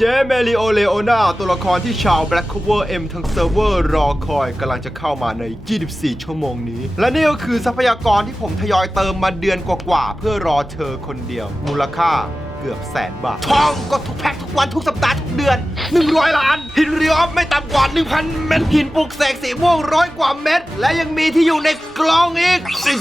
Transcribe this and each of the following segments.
เจเมลิโอเลโอนาตัวละครที่ชาว Black Cover M ทั้งเซิร์ฟเวอร์รอคอยกำลังจะเข้ามาใน 24 ชั่วโมงนี้ และนี่ก็คือทรัพยากรที่ผมทยอยเติมมาเดือนกว่าๆเพื่อรอเธอคนเดียว มูลค่า เกือบแสนบาททองก็ทุกแพ็คทุกวันทุกสัปดาห์ทุกเดือน 100 ล้าน หินรีออฟไม่ต่ำกว่า 1,000 เม็ดหินปลุกเสกสีม่วงร้อยกว่าเม็ดและยังมีที่อยู่ในกล่องอีก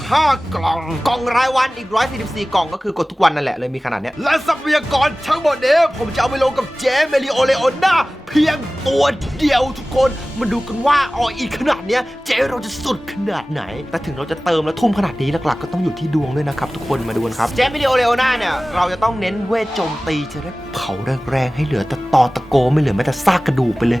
45 กล่อง กล่องรายวันอีก 144 กล่องก็คือกดทุกวันนั่นแหละเลยมีขนาดเนี้ยและทรัพยากรทั้งหมดนี้ผมจะเอาไปลงกับเจเมลิโอเลโอนาเพียงตัวเดียวทุกคนมาดูกันว่าออีกขนาดเนี้ยเจเราจะสุดขนาดไหน แต่ถึงเราจะเติมและทุ่มขนาดนี้หลักๆ ก็ต้องอยู่ที่ดวงด้วยนะครับทุกคนมาดูกันครับ เจเมลิโอเลโอนาเนี่ย เราจะต้องเน้นเวทโจมตีจะได้เผาแรงๆให้เหลือแต่ตอตะโกไม่เหลือแม้แต่ซากกระดูกไปเลย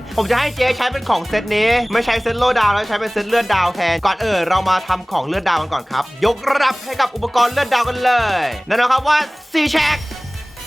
ผมจะให้เจ๊ใช้เป็นของเซตนี้ ไม่ใช้เซตโลดาวแล้วใช้เป็นเซตเลือดดาวแทนก่อนเออเรามาทำของเลือดดาวกันก่อนครับ ยกระดับให้กับอุปกรณ์เลือดดาวกันเลยนั่นนะครับว่าซีแชก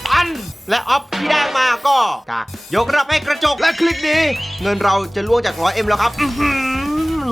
ปัน และออฟที่ได้มาก็กากยกระดับให้กระจกและคลิกนี้ เงินเราจะล่วงจาก 100M แล้วครับ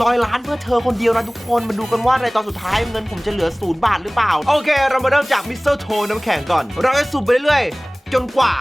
ร้อยล้านเพื่อเธอคนเดียวนะทุกคนมาดูกันว่าในตอนสุดท้ายเงินผมจะเหลือศูนย์บาทหรือเปล่า โอเค เรามาเริ่มจากมิสเตอร์โทน้ำแข็งก่อน เราจะสูบไปเรื่อยๆ จนกว่า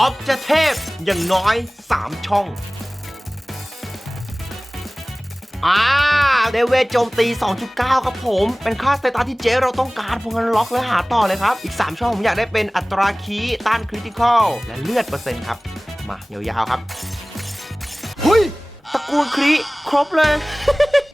ออฟจะเทพอย่างน้อย 3 ช่อง อ่าเดเวทโจมตี 2.9 ครับผม เป็นค่าสเตตัสที่เจ๊เราต้องการพวกนั้นล็อกแล้วหาต่อเลยครับ อีก 3 ช่องผมอยากได้เป็นอัตราคีย์ต้านคริติคอลและเลือดเปอร์เซ็นต์ครับ มายาวๆครับเฮ้ยตระกูลครีครบเลย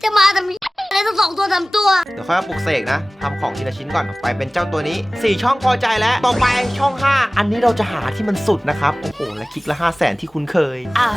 จะมาทำไมอะไรตั้งสองตัวสามตัว เดี๋ยวค่อยมาปลุกเสกนะทำของทีละชิ้นก่อนไปเป็นเจ้าตัวนี้ 4 ช่องพอใจแล้ว ต่อไปช่อง 5 อันนี้เราจะหาที่มันสุดนะครับ โอ้โห และคลิกละ5 0 0แสนที่คุ้นเคยอ่า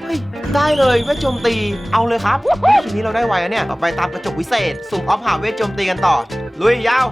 เฮ้ยได้เลยเวทโจมตีเอาเลยครับเฮ้ยทีนี้เราได้ไวแล้วเนี่ยต่อไปตามกระจกวิเศษ สุ่มออฟหาเวทโจมตีกันต่อ ลุยยาว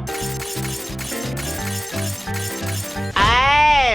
เอ้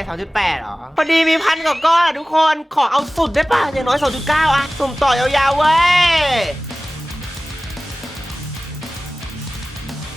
สองจุดแปดหรอ พอดีมีพันกว่าก้อนอะทุกคนขอเอาสุดได้ป่ะ อย่างน้อย2.9อะสุ่มต่อยาวๆเว้ย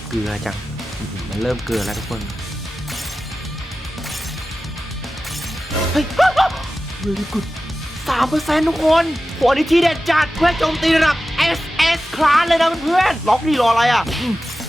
เกลือจังอื้อหือมันเริ่มเกลือแล้วทุกคน เฮ้ยเวรี่กุด สามเปอร์เซ็นต์ทุกคนหัวนี้ที่เด็ดจัดเพื่อโจมตีระดับ SS คลาสเลยนะเพื่อนๆล็อกดีรออะไรอะ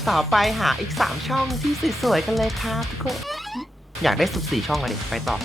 ต่อไปหาอีก 3 ช่องที่สวยๆกันเลยครับทุกคน อยากได้สุด 4 ช่องอะดิไปต่อ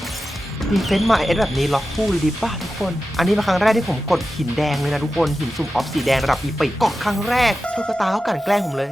ดีเฟนต์มาเอสแบบนี้ล็อกคู่เลยดีป่ะทุกคน อันนี้เป็นครั้งแรกที่ผมกดหินแดงเลยนะทุกคน หินสุ่มออฟสีแดงระดับอีปิกดครั้งแรกโชคตาเขากันแกล้งผมเลย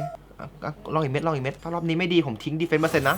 ลองอีกเม็ดลองอีกเม็ดถ้ารอบนี้ไม่ดีผมทิ้งดีเฟนต์มาเซ็นนะ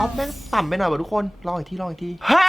ออฟแม่งต่ำไปหน่อยว่ะทุกคนลองอีกทีลองอีกทีเฮ้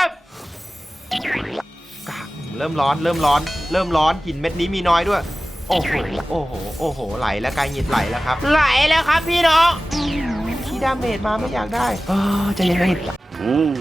เริ่มร้อนเริ่มร้อน เริ่มร้อนหินเม็ดนี้มีน้อยด้วย โอ้โหโอ้โหโอ้โหไหลแล้วกายหยิดไหลแล้วครับ ไหลแล้วครับพี่น้องที่ดาเมจมาไม่อยากได้เออใจเย็นๆอืม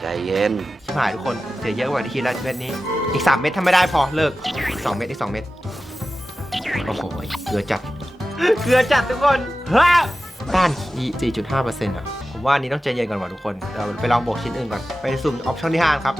ใจเย็นชิบหายทุกคนเสียเยอะกว่าที่คิดแล้วเม็ดนี้ อีก 3 เม็ดถ้าไม่ได้พอเลิกอีก2เม็ดอีก2เม็ดโอ้โหเกลือจัดเกลือจัดทุกคนฮ่าต้านอี4.5%อะ ผมว่าอันนี้ต้องใจเย็นก่อนว่ะทุกคน เราไปลองบวกชิ้นอื่นก่อน ไปสุ่มออปชั่นที่ 5 ครับ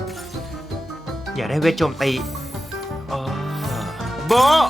อย่าได้เวทโจมตีอ๋อโบะ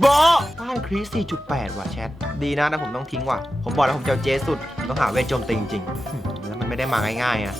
โบะต้านครีส4.8 ว่ะแชท ดีนะนะผมต้องทิ้งว่ะ ผมบอกแล้วผมจะเอาเจสุดผมต้องหาเวทโจมตีจริงๆอืมแล้วมันไม่ได้มาง่ายๆอะ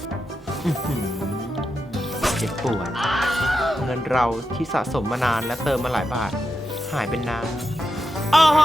อื้อหือเจ็บปวดเงินเราที่สะสมมานานและเติมมาหลายบาท หายเป็นน้ำโอ้โห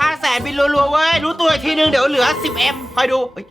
ห้าแสนบินรัวๆเว้ย รู้ตัวอีกทีนึงเดี๋ยวเหลือ 10M คอยดูเอ้ย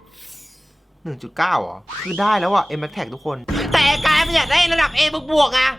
หนึ่งจุดเก้าเหรอ คือได้แล้วอะ M Max Tag ทุกคน แต่กายมันอยากได้ระดับ A บวกบวกๆอะ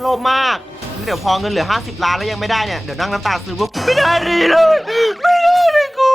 โลภมากแล้วเดี๋ยวพอเงินเหลือ 50 ล้านแล้วยังไม่ได้เนี่ย เดี๋ยวนั่งน้ำตาซึมว่าไม่ได้ดีเลย ไม่ได้เลยกู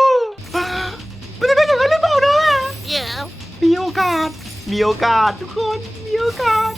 มันจะเป็นอย่างนั้นหรือเปล่านะเดี๋ยวมีโอกาส มีโอกาสทุกคน มีโอกาส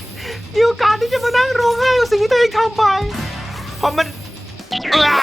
มีโอกาสที่จะมานั่งร้องไห้กับสิ่งที่ตัวเองทำไปเพราะมันอ้า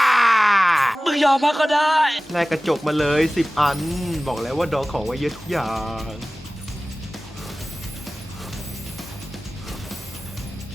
มึงยอมมาก็ได้แลกกระจกมาเลย 10 อัน บอกแล้วว่าดอกของไว้เยอะทุกอย่าง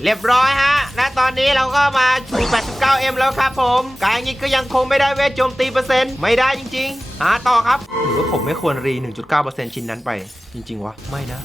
เรียบร้อยฮะ และตอนนี้เราก็มาสู่ 89M แล้วครับผม กายงี้ก็ยังคงไม่ได้เวทโจมตีเปอร์เซ็นต์ ไม่ได้จริงๆหาต่อครับ หรือว่าผมไม่ควรรี 1.9%ชิ้นนั้นไป จริงๆวะ ไม่นะ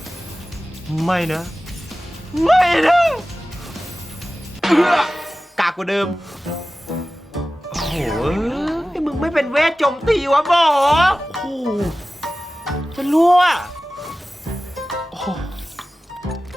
ไม่นะ ไม่นะเอื้อกากกว่าเดิม โอ้โหไอ้มึ งไม่เป็นเวทโจมตีวะบอโอ้โหจะรั่วโอ้โห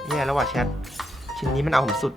แย่แล้วว่ะแชท ชิ้นนี้มันเอาผมสุด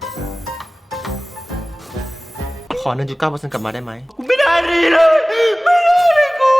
ขอ 1.9%กลับมาได้ไหมกูไม่ได้ดีเลย ไม่ได้เลยกู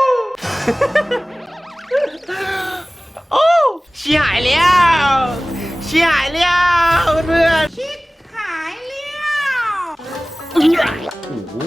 โอ้ชิหายแล้วชี้หายเลี้ยวเพื่อน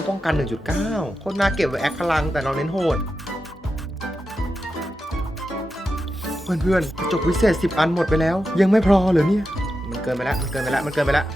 ป้องกัน 1.9 โคตรน่าเก็บไว้แอคพลังแต่เราเน้นโหด เพื่อนเพื่อนๆกระจกวิเศษ 10 อันหมดไปแล้ว ยังไม่พอเหรอเนี่ย มันเกินไปแล้ว มันเกินไปแล้ว มันเกินไปแล้ว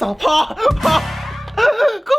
สองพอพอกู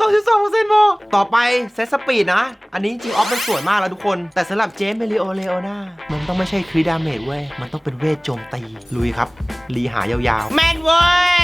สองจุดสองเปอร์เซ็นต์พอต่อไปเซตสปีดนะ อันนี้จริงๆออฟมันสวยมากแล้วทุกคน แต่สำหรับเจมเมลิโอเลโอนามันต้องไม่ใช่ครีดาเมจเว้ย มันต้องเป็นเวทโจมตี ลุยครับ รีหายาวๆ แม่นเว้ย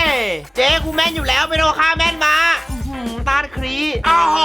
เจ๊กูแม่นอยู่แล้วไม่ต้องค่าแม่นมาอื้อหือต้านครีอ้าวโห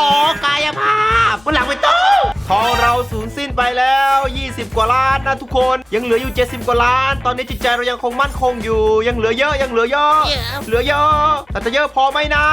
กายภาพบนหลังไปตู้ ทองเราสูญสิ้นไปแล้ว 20 กว่าล้านนะทุกคน ยังเหลืออยู่ 70 กว่าล้าน ตอนนี้จิตใจเรายังคงมั่นคงอยู่ ยังเหลือเยอะ ยังเหลือเยอะเยอะเหลือเยอะ แต่จะเยอะพอไหมนะ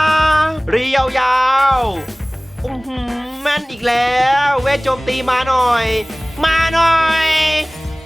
รียาวๆอื้อหือแม่นอีกแล้ว เวทโจมตีมาหน่อย มาหน่อย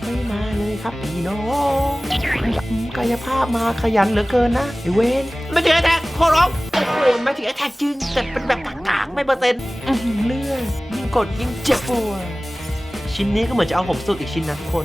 ไม่มาเลยครับพี่น้องอื้อหือกายภาพมาขยันเหลือเกินนะไอเวนไม่ถึงแอทแทกขอร้องโอ้โหไม่ถึงแอทแทกจริงแต่เป็นแบบกากๆไม่เปอร์เซ็นต์อื้อหือเลือดยิ่ง กดยิ่งเจ็บปวดชิ้นนี้ก็เหมือนจะเอาผมสุดอีกชิ้นนะทุกคน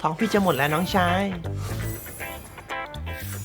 ท้องพี่จะหมดแล้วน้องชาย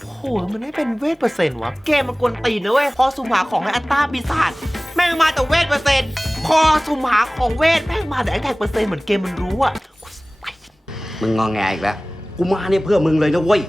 โอ้โหมันไม่เป็นเวทเปอร์เซ็นต์วะเกมมันกวนตีนนะเว้ย พอสุ่มหาของให้อัตตาปีศาจแม่งมาแต่เวทเปอร์เซ็นต์ พอสุ่มหาของเวทแม่งมาแต่แอคแท็กเปอร์เซ็นต์เหมือนเกมมันรู้อะมึงงองแงอีกแล้ว กูมาเนี่ยเพื่อมึงเลยนะเว้ย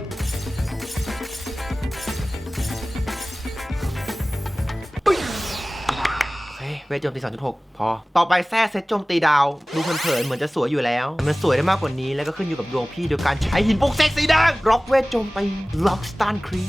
ทโจมตี 2.6 พอ ต่อไปแท้เซตโจมตีดาว ดูเผินๆเหมือนจะสวยอยู่แล้ว มันสวยได้มากกว่านี้แล้วก็ขึ้นอยู่กับดวงพี่โดยการใช้หินปลุกเสกสีแดงร็อกเวทโจมตีล็อกสตันครี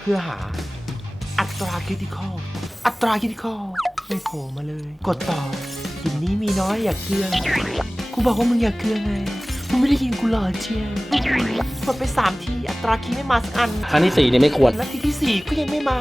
เพื่อหาอัตราคริติคอลอัตราคริติคอลไม่โผล่มาเลย กดต่อหินนี้มีน้อยอย่าเกลือกูบอกว่ามึงอย่าเกลือไงมึงไม่ได้ยินกูหรอเชียร์กดไปสามที อัตราคีไม่มาสักอัน ครั้งที่สี่เนี่ยไม่ควร และทีที่ 4 ก็ยังไม่มา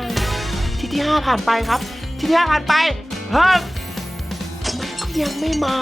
ทีที่ 5 ผ่านไปครับ ทีที่5ผ่านไปเฮ้ยมันก็ยังไม่มา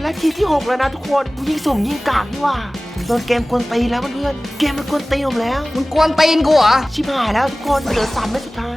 และทีที่ 6 แล้วนะทุกคนกูยิ่งสุ่มยิ่งกากนี่หว่าผมโดนเกมกวนตีนแล้วเพื่อนๆเกมมันกวนตีนผมแล้ว มึงกวนตีนกูเหรอ ชิบหายแล้วทุกคนเหลือสามเม็ดสุดท้าย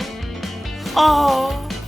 อ๋อ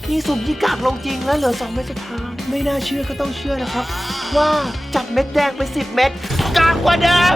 ยิ่งสุ่มยิ่งกากลงจริงแล้วเหลือสองเม็ดสุดท้ายไม่น่าเชื่อก็ต้องเชื่อนะครับ ว่าจัดเม็ดแดงไป10เม็ดกากกว่าเดิม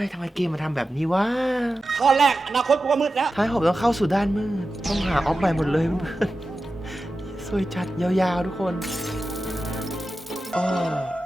ยทำไมเกมมาทำแบบนี้วะข้อแรกอนาคตกูก็มืดแล้ว ท้ายผมต้องเข้าสู่ด้านมืด ต้องหาออฟใหม่หมดเลยเพื่อนๆสวยจัดยาวๆทุกคนอ๋อ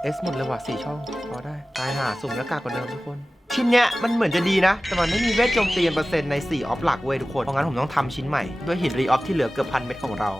เอสหมดเลยว่ะสี่ช่อง พอได้ ตายหาสุ่มแล้วกากกว่าเดิมทุกคน ชิ้นเนี้ยมันเหมือนจะดีนะ แต่มันไม่มีเวทโจมตีเปอร์เซ็นต์ใน 4 ออฟหลักเว้ยทุกคน เพราะงั้นผมต้องทำชิ้นใหม่ ด้วยหินรีออฟที่เหลือเกือบพันเม็ดของเรา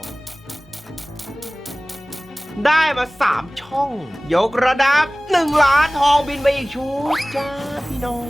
ได้มา 3 ช่อง ยกระดับ 1 ล้านทองบินไปอีกชุดจ้าพี่น้อง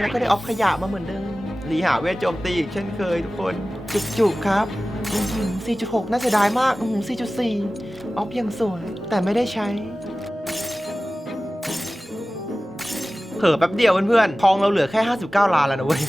แล้วก็ได้ออฟขยะมาเหมือนเดิมรีหาเวทโจมตีอีกเช่นเคยทุกคน จุกๆครับ 4.6 น่าเสียดายมาก 4.4 ออฟยังสวย แต่ไม่ได้ใช้เผลอแป๊บเดียวเพื่อนๆทองเราเหลือแค่ 59 ล้านแล้วนะเว้ย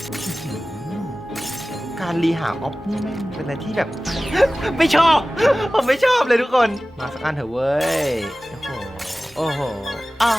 การรีหาออฟนี่แม่งเป็นอะไรที่แบบ ไม่ชอบ ผมไม่ชอบเลยทุกคน มาสักอันเถอะเว้ย โอ้โห โอ้โหอ้าว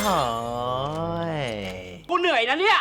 กูเหนื่อยนะเนี่ย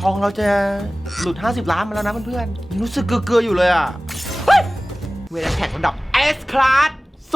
ทองเราจะหลุด 50 ล้านมาแล้วนะเพื่อนๆยังรู้สึกเกลือๆอยู่เลยอะ เฮ้ย เวลาแข่งระดับ S Class ส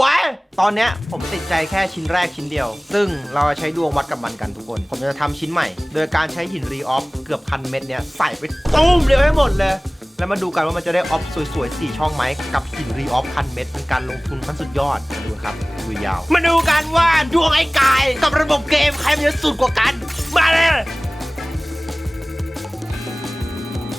วย ตอนเนี้ยผมติดใจแค่ชิ้นแรกชิ้นเดียว ซึ่งเราจะใช้ดวงวัดกับมันกันทุกคน ผมจะทำชิ้นใหม่ โดยการใช้หินรีออฟเกือบพันเม็ดเนี้ยใส่ไปตุ้มเดียวให้หมดเลย แล้วมาดูกันว่ามันจะได้ออฟสวยๆ4ช่องไหมกับหินรีออฟพันเม็ดเป็นการลงทุนขั้นสุดยอดดูครับดูยาว มาดูกันว่าดวงไอ้กายกับระบบเกมใครมันจะสุดกว่ากัน มาเลย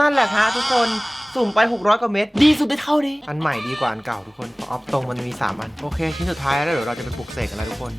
นั่นแหละฮะทุกคน สุ่มไป 600 กว่าเม็ดดีสุดได้เท่านี้ อันใหม่ดีกว่าอันเก่าทุกคนเพราะออฟตรงมันมี 3 อัน โอเค ชิ้นสุดท้ายแล้วเดี๋ยวเราจะไปปลุกเสกกันแล้วทุกคน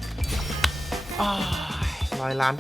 ร้อยล้าน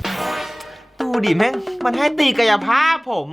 ดูดิแม่ง มันให้ตีกายภาพผม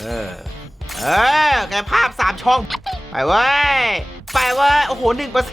เออ เออกายภาพ 3 ช่อง ไปเว้ย ไปเว้ย โอ้โห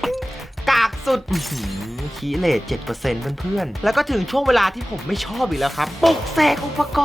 1%กากสุดอื้อหือคีเลท7%เพื่อนๆ แล้วก็ถึงช่วงเวลาที่ผมไม่ชอบอีกแล้วครับ ปลุกเสกอุปก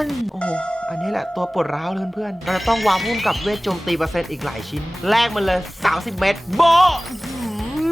รณ์ โอ้โหอันนี้แหละตัวปวดร้าวเลยเพื่อนๆเราจะต้องวางพุ่มกับเวทโจมตีเปอร์เซ็นต์อีกหลายชิ้น แลกมันเลย 30 เม็ดโบะอื้อหื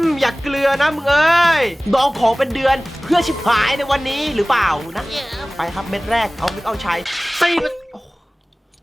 ออย่ากเกลือนะมึงเอ้ย ดองของเป็นเดือนเพื่อชิบหายในวันนี้หรือเปล่านะเยอะไปครับเม็ดแรกเอาเอาใช้ตีมันโอ้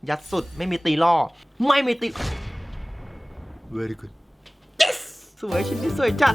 ยัดสุดไม่มีตีล่อ ไม่มีตี very good yes สวยชิ้นนี้สวยจัด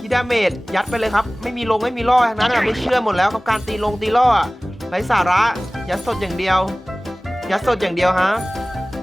กีดาเมจยัดไปเลยครับ ไม่มีลงไม่มีล่อทั้งนั้นอะไม่เชื่อหมดแล้วกับการตีลงตีล่ออะไร้สาระยัดสดอย่างเดียว ยัดสดอย่างเดียวฮะ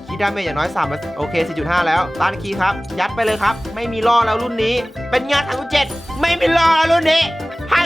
คีดาเมจอย่างน้อย3โอเค 4.5 แล้วต้านคีย์ครับ ยัดไปเลยครับ ไม่มีล่อแล้วรุ่นนี้ เป็นงานทางรุ่นเจ็ดไม่มีล่อแล้วรุ่นนี้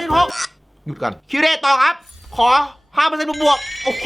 56หยุดก่อนคิวเรตต่อครับ ขอ5%บวกๆโอ้โห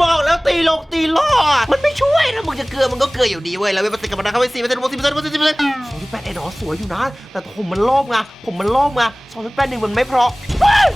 บอกแล้วตีลงตีล่ออะมันไม่ช่วยนะมึงจะเกลือมันก็เกลืออยู่ดีเว้ย แล้วเว้ยมันติดกับมันนะเข้าไป4%บวก10% 10% 10% 2.8ไอ้ดอสวยอยู่นะ แต่ผมมันโลภไง ผมมันโลภไง2.8หนึ่งมันไม่เพราะเฮ้ย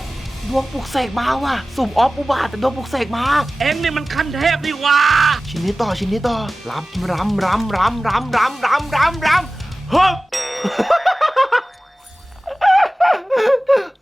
ดวงปลุกเสกมาว่ะสุ่มออฟอุบาทแต่ดวงปลุกเสกมา เอ็งนี่มันขั้นเทพนี่ว่า ชิ้นนี้ต่อชิ้นนี้ต่อรำรำรำรำรำรำรำรำรำฮึบ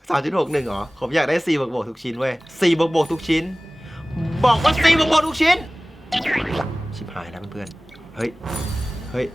สามจุดหกหนึ่งเหรอ ผมอยากได้สี่บวกบวกทุกชิ้นเว้ยสี่บวกบวกทุกชิ้น บอกว่าสี่บวกบวกทุกชิ้น ชิบหายแล้วเพื่อนๆเฮ้ย เฮ้ย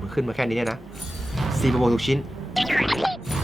มันขึ้นมาแค่นี้เนี่ยนะสี่บวกบวกทุกชิ้น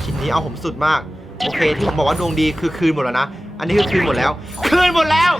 ชิ้นนี้เอาผมสุดมาก โอเคที่ผมบอกว่าดวงดีคือคืนหมดแล้วนะ อันนี้คือคืนหมดแล้ว คืนหมดแล้ว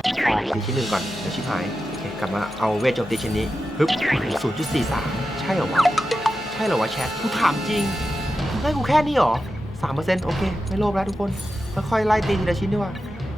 ตีชิ้นหนึ่งก่อนเดี๋ยวชิบหายโอเคกลับมาเอาเวทโจมตีชิ้นนี้ฮึบศูนย์จุดสี่สามใช่เหรอวะใช่เหรอวะแชทกูถามจริงให้กูแค่นี้เหรอสามเปอร์เซ็นต์โอเค ไม่โลภแล้วทุกคนค่อยๆไล่ตีทีละชิ้นดีกว่า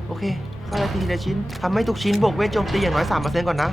โอเคค่อยไล่ตีทีละชิ้นทำให้ทุกชิ้นบวกเวทโจมตีอย่างน้อยสามเปอร์เซ็นต์ก่อนนะ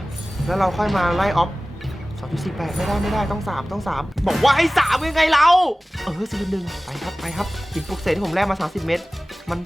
แล้วเราค่อยมาไล่ออฟ 2.48ไม่ได้ไม่ได้ต้อง3ต้อง3บอกว่าให้3ยังไงเราเออสี่หนึ่งไปครับไปครับหินปลุกเสกที่ผมแลกมา 30 เม็ดมัน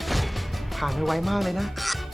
ผ่านไปไวมากเลยนะ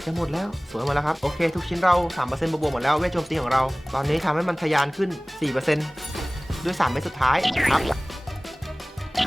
จะหมดแล้วสวยหมดแล้วครับ โอเค ทุกชิ้นเรา 3%บวกหมดแล้วเวทโจมตีของเรา ตอนนี้ทำให้มันทะยานขึ้น 4%ด้วย 3 เม็ดสุดท้ายครับ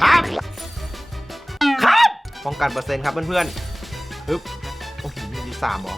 ครับ ครับป้องกันเปอร์เซ็นต์ครับเพื่อนๆฮึบโอ้โหมีสามเหรอ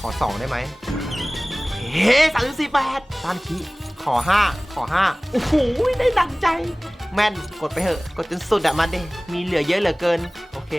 ขอ 2 ได้ไหมเฮ้สามสี่แปดตานคี ขอห้าขอห้าโอ้โหได้ดังใจ แม่นกดไปเถอะ กดจนสุดอะมาเดมีเหลือเยอะเหลือเกิน โอเค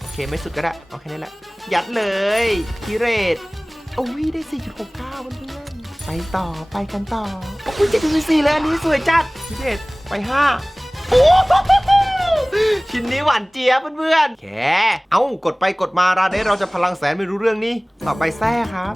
โอเคไม่สุดก็ได้โอเคนี่แหละ ยัดเลยคิเรตโอ้ยได้ 4.69เพื่อนๆไปต่อไปกันต่อ โอ้ย7.44เลยอันนี้สวยจัดคิเรตไป5โอ้โหชิ้นนี้หวานเจี๊ยบเพื่อนๆแขเอ้ากดไปกดมาราเดเราจะพลังแสนไม่รู้เรื่องนี้ต่อไปแซ่ครับ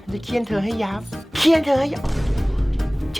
ฉันจะเคี่ยนเธอให้ยับ เคี่ยนเธอให้ยับ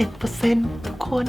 เจ็ดเปอร์เซ็นต์ทุกคน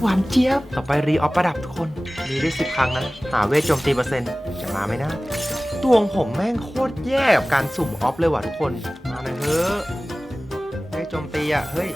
หวานเจี๊ยบ ต่อไปรีออฟประดับทุกคน มีได้สิบครั้งนะ หาเวทโจมตีเปอร์เซ็นต์จะมาไหมนะดวงผมแม่งโคตรแย่กับการสุ่มออฟเลยว่ะทุกคน มาหน่อยเถอะเวทโจมตีอะ เฮ้ย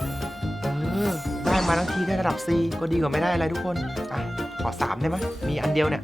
เออได้มาทั้งทีได้ระดับ C ก็ดีกว่าไม่ได้อะไรทุกคน อะ ขอ 3 ได้ไหมมีอันเดียวเนี่ย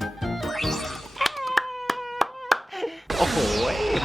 โอ้โห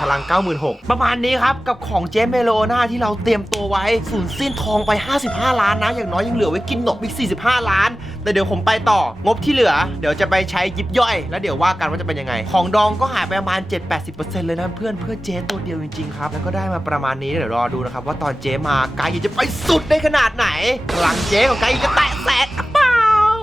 พลัง 96,000 ประมาณนี้ครับกับของเจมเมโลนาที่เราเตรียมตัวไว้สูญสิ้นทองไป 55 ล้านนะ อย่างน้อยยังเหลือไว้กินหนมอีก 45 ล้าน แต่เดี๋ยวผมไปต่องบที่เหลือ เดี๋ยวจะไปใช้ยิบย่อย แล้วเดี๋ยวว่ากันว่าจะเป็นยังไง ของดองก็หายไปประมาณ 7-80%เลยนะเพื่อนเพื่อเจมตัวเดียวจริงๆครับแล้วก็ได้มาประมาณนี้เดี๋ยวรอดูนะครับว่าตอนเจมมากายจะไปสุดได้ขนาดไหนพลังเจของกายจะแตะแสน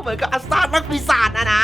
เหมือนกับอาซาดนักปีศาจนะนะ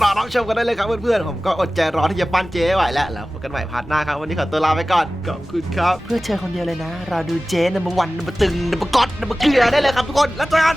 รอรับชมกันได้เลยครับเพื่อนๆ ผมก็อดใจรอที่จะปั้นเจ๊ไหวแล้ว แล้วพบกันใหม่พาร์ทหน้าครับ วันนี้ขอตัวลาไปก่อน ขอบคุณครับ เพื่อเธอคนเดียวเลยนะ เราดูเจ๊นัมเบอร์วันนัมเบอร์ตึงนัมเบอร์ก๊อตนัมเบอร์เกลือได้เลยครับทุกคน แล้วเจอกัน